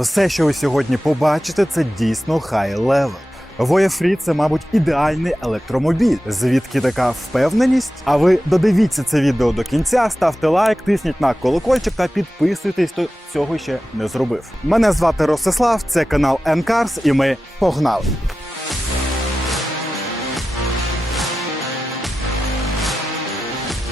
Все, що ви сьогодні побачите, це дійсно хай левел. Воєфрі – це, мабуть, ідеальний електромобіль. Звідки така впевненість? А ви додивіться це відео до кінця, ставте лайк, тисніть на колокольчик та підписуйтесь, хто цього ще не зробив. Мене звати Ростислав, це канал Енкарс, і ми погнали.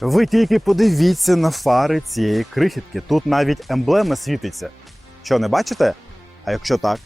Ви тільки подивіться на фари цієї крихітки. Тут навіть емблема світиться. Що, не бачите? А якщо так?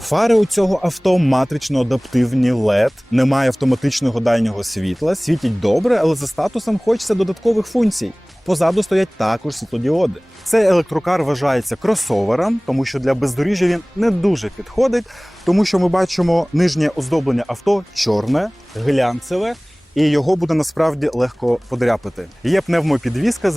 Фари у цього авто матрично адаптивні LED, немає автоматичного дальнього світла, світять добре, але за статусом хочеться додаткових функцій. Позаду стоять також світлодіоди. Цей електрокар вважається кросовером, тому що для бездоріжжя він не дуже підходить, тому що ми бачимо нижнє оздоблення авто чорне, глянцеве, і його буде насправді легко подряпати. Є пневмопідвізка з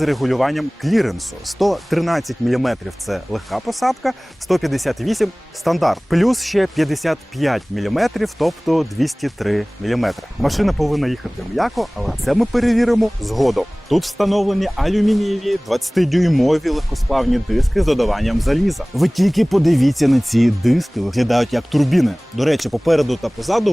регулюванням кліренсу. 113 мм – це легка посадка, 158 – стандарт, плюс ще 55 мм, тобто 203 мм. Машина повинна їхати м'яко, але це ми перевіримо згодом. Тут встановлені алюмінієві 20-дюймові легкосплавні диски з додаванням заліза. Ви тільки подивіться на ці диски, виглядають як турбіни. До речі, попереду та позаду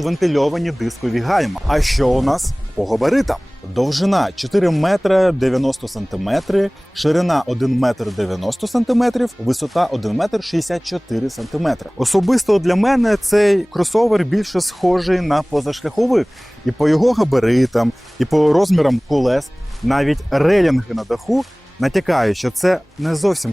вентильовані дискові гальма. А що у нас по габаритам? Довжина 4 метри 90 сантиметри, ширина 1 метр 90 сантиметрів, висота 1 метр 64 сантиметри. Особисто для мене цей кросовер більше схожий на позашляховик. І по його габаритам, і по розмірам колес, навіть релінги на даху натякають, що це не зовсім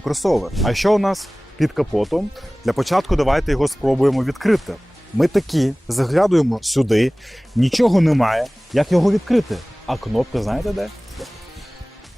кросовер. А що у нас під капотом? Для початку давайте його спробуємо відкрити. Ми такі заглядуємо сюди, нічого немає. Як його відкрити? А кнопка знаєте де?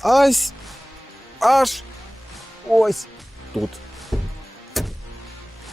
Ось аж ось тут.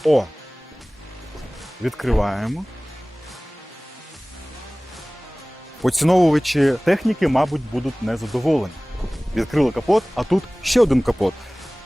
О! Відкриваємо. Поціновувачі техніки, мабуть, будуть незадоволені. Відкрили капот, а тут ще один капот.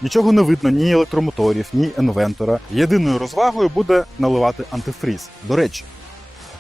Нічого не видно ні електромоторів, ні інвентора. Єдиною розвагою буде наливати антифріз. До речі,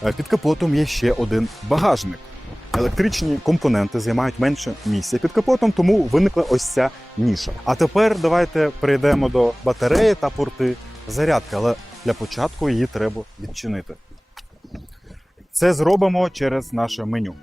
е, під капотом є ще один багажник. Електричні компоненти займають менше місця під капотом, тому виникла ось ця ніша. А тепер давайте перейдемо до батареї та порти зарядки, але для початку її треба відчинити. Це зробимо через наше меню.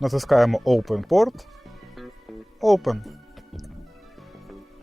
Натискаємо Open Port. Open.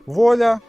Воля.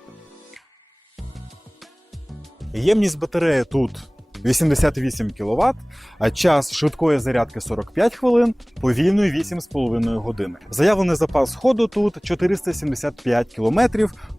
Ємність батареї тут 88 кВт, а час швидкої зарядки 45 хвилин, повільної 8,5 години. Заявлений запас ходу тут 475 км,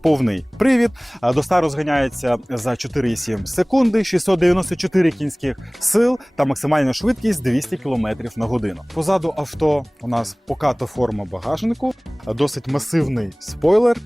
повний привід. До 100 розганяється за 4,7 секунди, 694 кінських сил та максимальна швидкість 200 км на годину. Позаду авто у нас поката форма багажнику, досить масивний спойлер,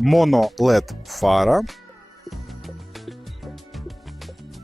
моно LED фара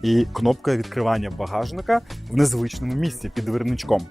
і кнопка відкривання багажника в незвичному місці під дверничком.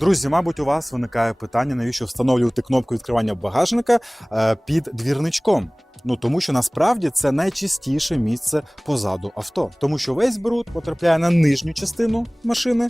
Друзі, мабуть, у вас виникає питання, навіщо встановлювати кнопку відкривання багажника е, під двірничком. Ну тому що насправді це найчистіше місце позаду авто, тому що весь бруд потрапляє на нижню частину машини.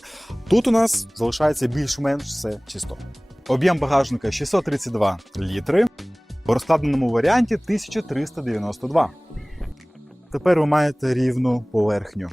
Тут у нас залишається більш-менш все чисто. Об'єм багажника 632 літри. В розкладеному варіанті 1392. Тепер ви маєте рівну поверхню.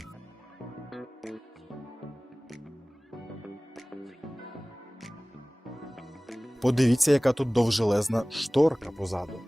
Подивіться, яка тут довжелезна шторка позаду.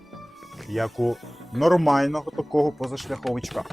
Як у нормального такого позашляховичка.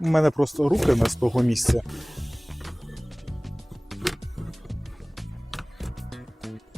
У мене просто руки не з того місця.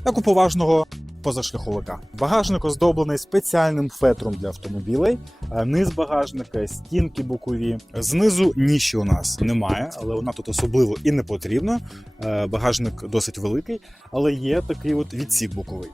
Як у поважного позашляховика. Багажник оздоблений спеціальним фетром для автомобілей. Низ багажника, стінки бокові. Знизу ніші у нас немає, але вона тут особливо і не потрібна. Е, Багажник досить великий, але є такий от відсік боковий.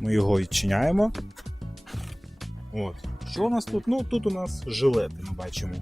Ми його відчиняємо. От. Що у нас тут? Ну, тут у нас жилети, ми бачимо.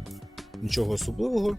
Нічого особливого.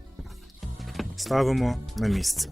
Ставимо на місце.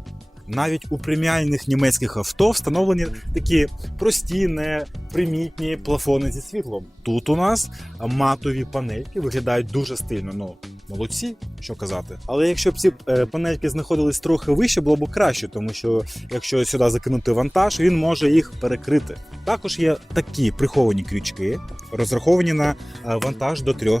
Навіть у преміальних німецьких авто встановлені такі прості, непримітні плафони зі світлом. Тут у нас матові панельки виглядають дуже стильно. Ну молодці, що казати. Але якщо б ці е, панельки знаходились трохи вище, було б краще, тому що якщо сюди закинути вантаж, він може їх перекрити. Також є такі приховані крючки, розраховані на е, вантаж до 3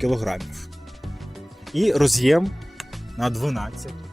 кілограмів. І роз'єм на 12 вольт.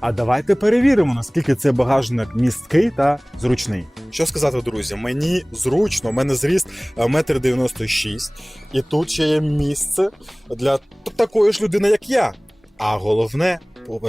А давайте перевіримо, наскільки цей багажник місткий та зручний. Що сказати, друзі, мені зручно, у мене зріст е, метр 96, і тут ще є місце для такої ж людини, як я. А головне,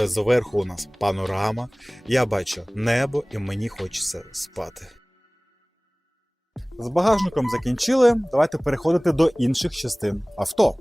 зверху у нас панорама. Я бачу небо, і мені хочеться спати. З багажником закінчили. Давайте переходити до інших частин авто.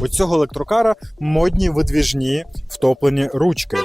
У цього електрокара модні видвіжні втоплені ручки.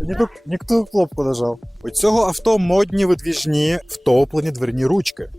Ніхто, ніхто кнопку нажав. У цього авто модні видвіжні втоплені дверні ручки.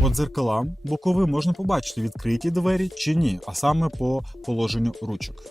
По дзеркалам боковим можна побачити, відкриті двері чи ні, а саме по положенню ручок.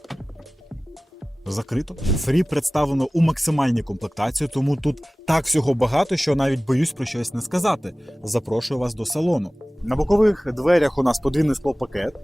Закрито. Фрі представлено у максимальній комплектації, тому тут так всього багато, що навіть боюсь про щось не сказати. Запрошую вас до салону. На бокових дверях у нас подвійний склопакет,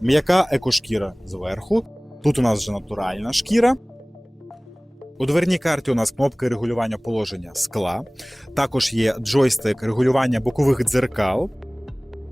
м'яка екошкіра зверху. Тут у нас вже натуральна шкіра. У дверній карті у нас кнопка регулювання положення скла. Також є джойстик регулювання бокових дзеркал,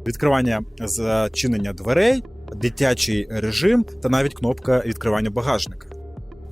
відкривання зачинення дверей, дитячий режим та навіть кнопка відкривання багажника.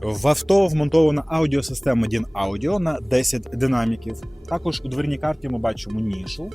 В авто вмонтована аудіосистема DIN Audio на 10 динаміків. Також у дверній карті ми бачимо нішу,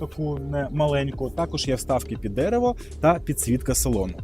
таку не маленьку. Також є вставки під дерево та підсвітка салону.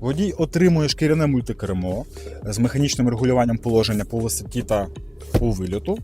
Водій отримує шкіряне мультикермо з механічним регулюванням положення по висоті та по вильоту.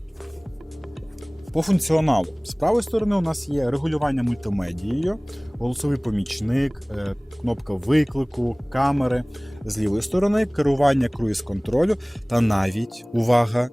По функціоналу. З правої сторони у нас є регулювання мультимедією, голосовий помічник, е, кнопка виклику, камери. З лівої сторони керування круїз-контролю та навіть увага!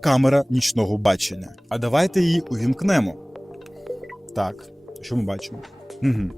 Камера нічного бачення. А давайте її увімкнемо. Так, що ми бачимо? Угу.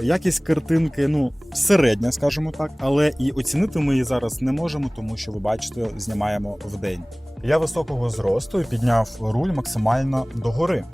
Якість картинки, ну, середня, скажімо так, але і оцінити ми її зараз не можемо, тому що ви бачите, знімаємо в день. Я високого зросту і підняв руль максимально догори.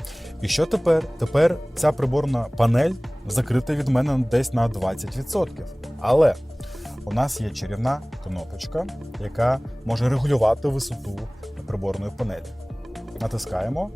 І що тепер? Тепер ця приборна панель закрита від мене десь на 20%. Але у нас є чарівна кнопочка, яка може регулювати висоту приборної панелі. Натискаємо.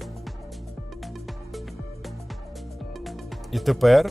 І тепер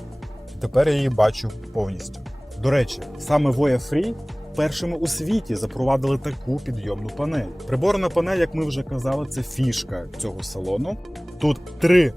Тепер я її бачу повністю. До речі, саме Voya Free першими у світі запровадили таку підйомну панель. Приборна панель, як ми вже казали, це фішка цього салону. Тут три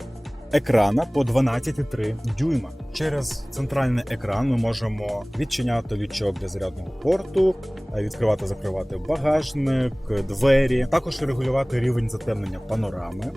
екрана по 12,3 дюйма. Через центральний екран ми можемо відчиняти лючок для зарядного порту, відкривати закривати багажник, двері, також регулювати рівень затемнення панорами.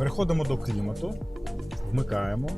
Переходимо до клімату, вмикаємо,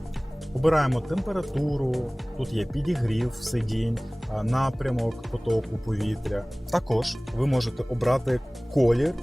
обираємо температуру, тут є підігрів сидінь, напрямок потоку повітря. Також ви можете обрати колір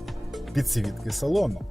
підсвітки салону.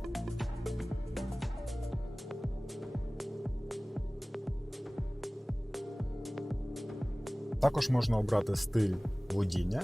Також можна обрати стиль водіння,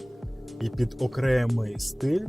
і під окремий стиль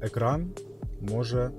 екран може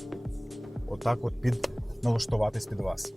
отак от під налаштуватись під вас.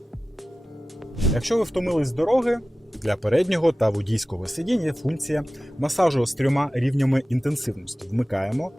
Якщо ви втомились з дороги, для переднього та водійського сидіння є функція масажу з трьома рівнями інтенсивності. Вмикаємо.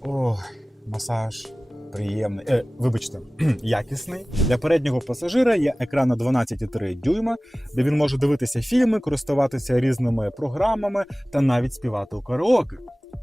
Ох, масаж приємний. Е, вибачте, якісний. Для переднього пасажира є екран на 12,3 дюйма, де він може дивитися фільми, користуватися різними програмами та навіть співати у караоке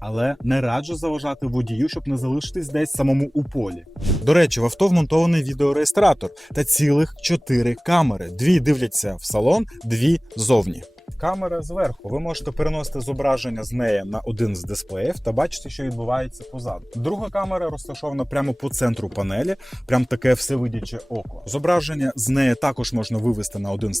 але не раджу заважати водію, щоб не залишитись десь самому у полі. До речі, в авто вмонтований відеореєстратор та цілих чотири камери. Дві дивляться в салон, дві зовні. Камера зверху. Ви можете переносити зображення з неї на один з дисплеїв та бачити, що відбувається позаду. Друга камера розташована прямо по центру панелі, прям таке всевидяче око. Зображення з неї також можна вивести на один з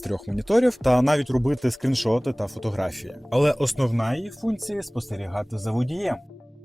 трьох моніторів та навіть робити скріншоти та фотографії. Але основна її функція спостерігати за водієм.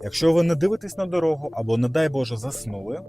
Якщо ви не дивитесь на дорогу або, не дай Боже, заснули,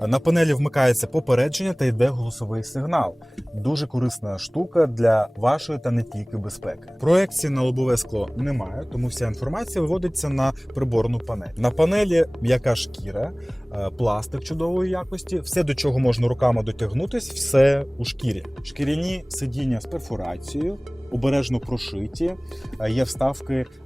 на панелі вмикається попередження та йде голосовий сигнал. Дуже корисна штука для вашої та не тільки безпеки. Проекції на лобове скло немає, тому вся інформація виводиться на приборну панель. На панелі м'яка шкіра, е, пластик чудової якості, все до чого можна руками дотягнутись, все у шкірі. Шкіряні сидіння з перфорацією, обережно прошиті, е, є вставки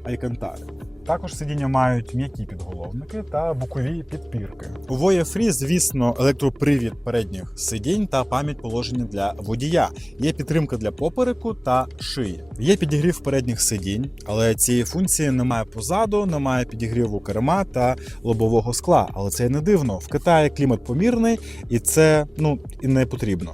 алькантари. Також сидіння мають м'які підголовники та бокові підпірки. У Voya Free, звісно, електропривід передніх сидінь та пам'ять положення для водія. Є підтримка для попереку та шиї. Є підігрів передніх сидінь, але цієї функції немає позаду, немає підігріву керма та лобового скла. Але це й не дивно. В Китаї клімат помірний, і це ну і не потрібно.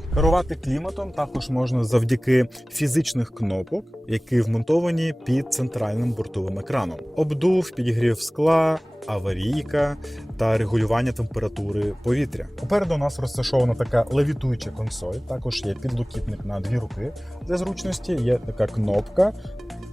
Керувати кліматом також можна завдяки фізичних кнопок, які вмонтовані під центральним бортовим екраном. Обдув, підігрів скла. Аварійка та регулювання температури повітря. Попереду у нас розташована така левітуюча консоль. Також є підлокітник на дві руки для зручності. Є така кнопка.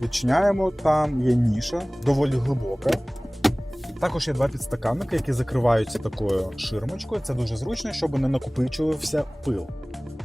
Відчиняємо. Там є ніша, доволі глибока. Також є два підстаканники, які закриваються такою ширмочкою. Це дуже зручно, щоб не накопичувався пил.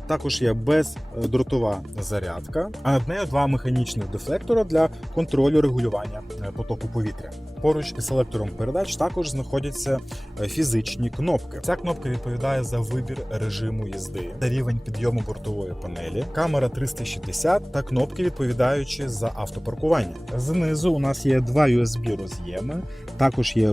Також є бездротова зарядка, а над нею два механічних дефлектора для контролю регулювання е, потоку повітря. Поруч із селектором передач також знаходяться е, фізичні кнопки. Ця кнопка відповідає за вибір режиму їзди та рівень підйому бортової панелі, камера 360 та кнопки, відповідаючі за автопаркування. Знизу у нас є два USB роз'єми, також є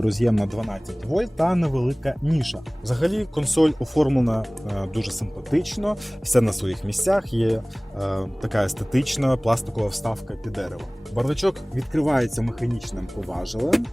роз'єм на 12 вольт та невелика ніша. Взагалі, консоль оформлена е, дуже симпатично, все на своїх місцях. Є е, така естетична пластикова вставка під дерево. Бардачок відкривається механічним поважелем.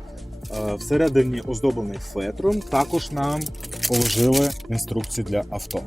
Е, Всередині оздоблений фетром. Також нам положили інструкцію для авто.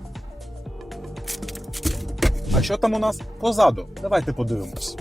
А що там у нас позаду? Давайте подивимось.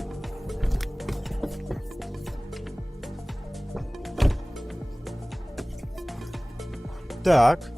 Так.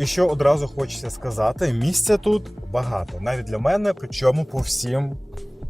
І що одразу хочеться сказати, місця тут багато, навіть для мене, причому по всім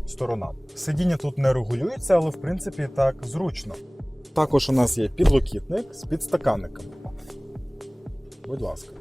сторонам. Сидіння тут не регулюється, але в принципі так зручно. Також у нас є підлокітник з підстаканником. Будь ласка.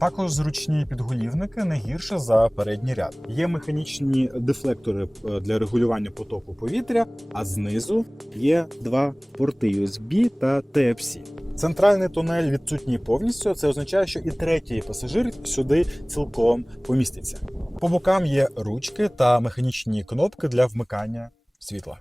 Також зручні підголівники не гірше за передній ряд. Є механічні дефлектори е, для регулювання потоку повітря, а знизу є два порти USB та Type-C. Центральний тунель відсутній повністю. Це означає, що і третій пасажир сюди цілком поміститься. По бокам є ручки та механічні кнопки для вмикання світла.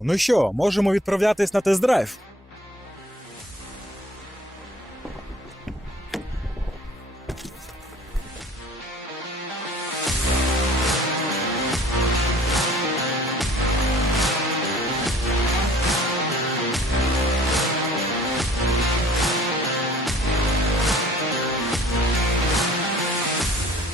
Ну що, можемо відправлятись на тест-драйв?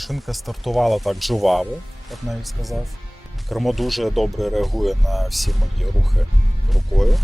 Машинка стартувала так жваво, я б навіть сказав. Кермо дуже добре реагує на всі мої рухи рукою.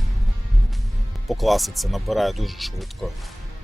По класиці набирає дуже швидко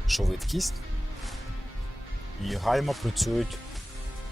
швидкість. І гальма працюють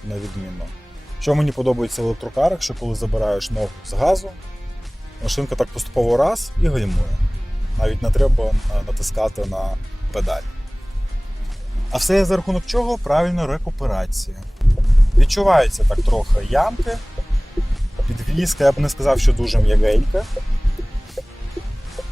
на відмінно. Що мені подобається в електрокарах, що коли забираєш ногу з газу, машинка так поступово раз і гальмує. Навіть не треба е, натискати на педаль. А все за рахунок чого? Правильно рекуперація. Відчувається так трохи ямки. Підвізка, я б не сказав, що дуже м'ягенька.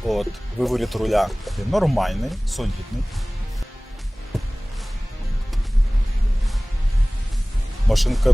От, виворіт руля він нормальний, солідний. Машинка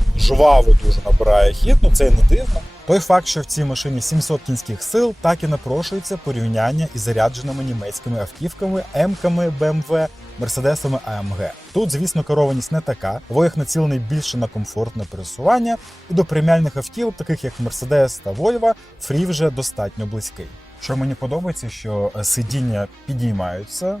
жваво дуже набирає хід, ну це і не дивно. Той факт, що в цій машині 700 кінських сил, так і напрошується порівняння із зарядженими німецькими автівками, М-ками BMW, Мерседесами AMG. Тут, звісно, керованість не така, Вояг націлений більше на комфортне пересування, і до преміальних автівок, таких як Mercedes та Volvo, фрі вже достатньо близький. Що мені подобається, що е, сидіння підіймаються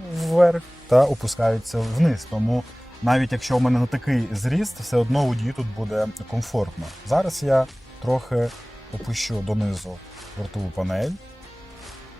вверх та опускаються вниз. Тому навіть якщо у мене не такий зріст, все одно водію тут буде комфортно. Зараз я трохи опущу донизу бортову панель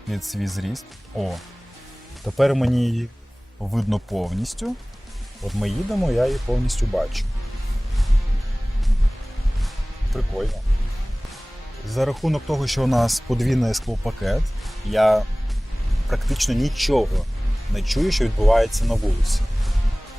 під свій зріст. О, тепер мені її видно повністю. От ми їдемо, я її повністю бачу. Прикольно. За рахунок того, що у нас подвійний склопакет, я практично нічого не чую, що відбувається на вулиці.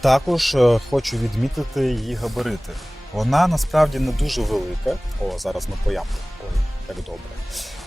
Також е, хочу відмітити її габарити. Вона насправді не дуже велика. О, зараз ми поямки. Як добре.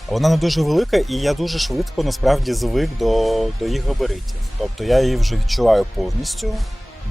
Вона не дуже велика, і я дуже швидко насправді звик до, до їх габаритів. Тобто я її вже відчуваю повністю.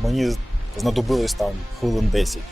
Мені знадобилось там хвилин 10,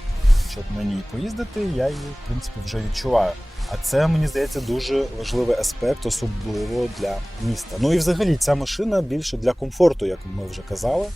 щоб на ній поїздити. Я її, в принципі, вже відчуваю. А це мені здається дуже важливий аспект, особливо для міста. Ну і взагалі ця машина більше для комфорту, як ми вже казали.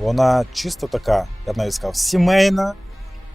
Вона чисто така, я б навіть сказав, сімейна,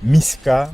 міська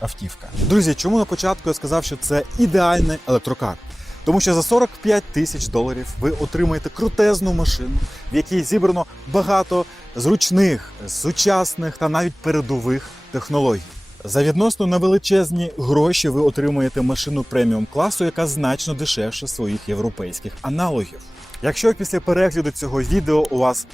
автівка. Друзі, чому на початку я сказав, що це ідеальний електрокар? Тому що за 45 тисяч доларів ви отримаєте крутезну машину, в якій зібрано багато зручних, сучасних та навіть передових технологій. За відносно невеличезні гроші ви отримаєте машину преміум класу, яка значно дешевше своїх європейських аналогів. Якщо після перегляду цього відео у вас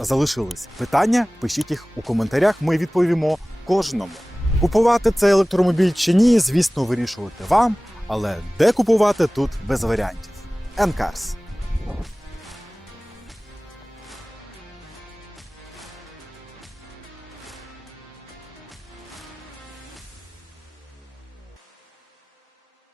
залишились питання, пишіть їх у коментарях. Ми відповімо кожному. Купувати цей електромобіль чи ні, звісно, вирішувати вам. Але де купувати тут без варіантів. Енкарс.